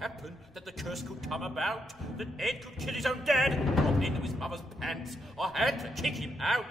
that the curse could come about, that Ed could kill his own dad, pop into his mother's pants. I had to kick him out.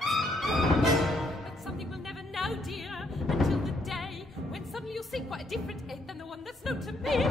That's something we'll never know, dear, until the day when suddenly you'll see quite a different Ed than the one that's known to me.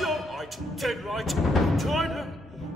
You're right, dead right. China,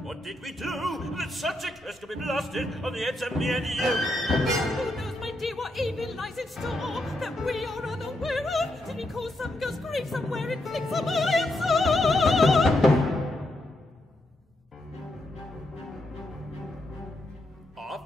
what did we do that such a curse could be blasted on the Eds of me and you? Who knows, my dear, what evil lies in store that we are unaware of? Did we cause some ghost grief somewhere inflict some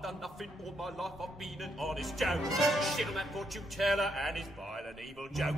I've done nothing all my life, I've been an honest on that fortune teller and his vile and evil joke.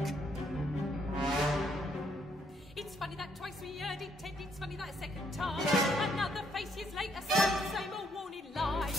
It's funny that twice we heard it, and it's funny that a second time. Another face years later, same, same old warning lie.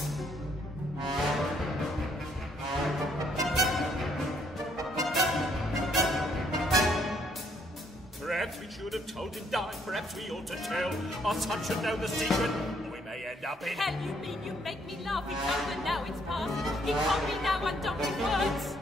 Perhaps we should have told him die, perhaps we ought to tell. Our son should know the secret, or we may end up in... Hell, you mean you make me laugh? It's over now, it's past. It can't be now, I'm done with words.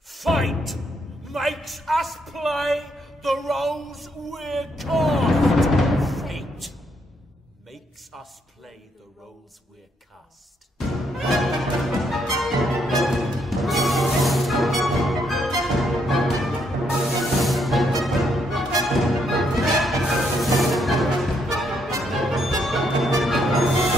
Fate makes us play the roles we're cast. Fate makes us play the roles we're cast.